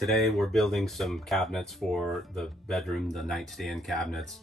Today we're building some cabinets for the bedroom, the nightstand cabinets.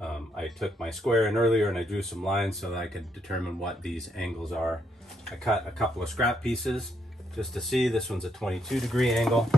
Um, I took my square in earlier and I drew some lines so that I could determine what these angles are. I cut a couple of scrap pieces just to see. This one's a 22 degree angle.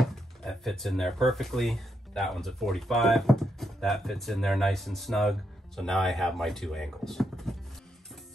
That fits in there perfectly. That one's a 45. That fits in there nice and snug. So now I have my two angles.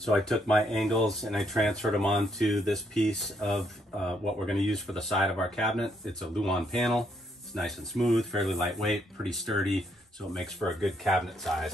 So I took my angles and I transferred them onto this piece of uh, what we're gonna use for the side of our cabinet. It's a Luan panel. It's nice and smooth, fairly lightweight, pretty sturdy, so it makes for a good cabinet size.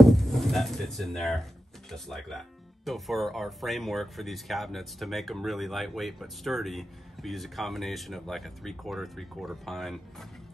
That fits in there just like that. So for our framework for these cabinets, to make them really lightweight but sturdy, we use a combination of like a three quarter, three quarter pine,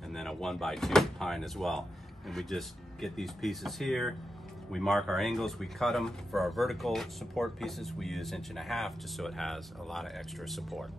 and then a one by two pine as well. And we just get these pieces here, we mark our angles, we cut them. For our vertical support pieces, we use inch and a half just so it has a lot of extra support.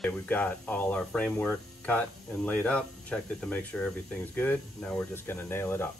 Okay, we've got all our framework cut and laid up, checked it to make sure everything's good. Now we're just gonna nail it up.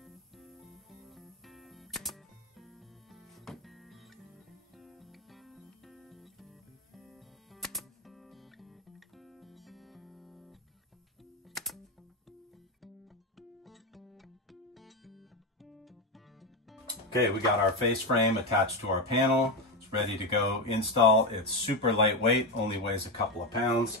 Okay, we got our face frame attached to our panel. It's ready to go install. It's super lightweight, only weighs a couple of pounds.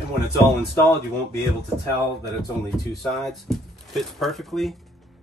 And when it's all installed, you won't be able to tell that it's only two sides. Fits perfectly.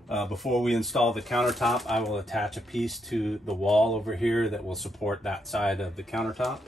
Uh, before we install the countertop, I will attach a piece to the wall over here that will support that side of the countertop.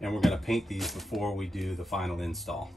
And we're gonna paint these before we do the final install.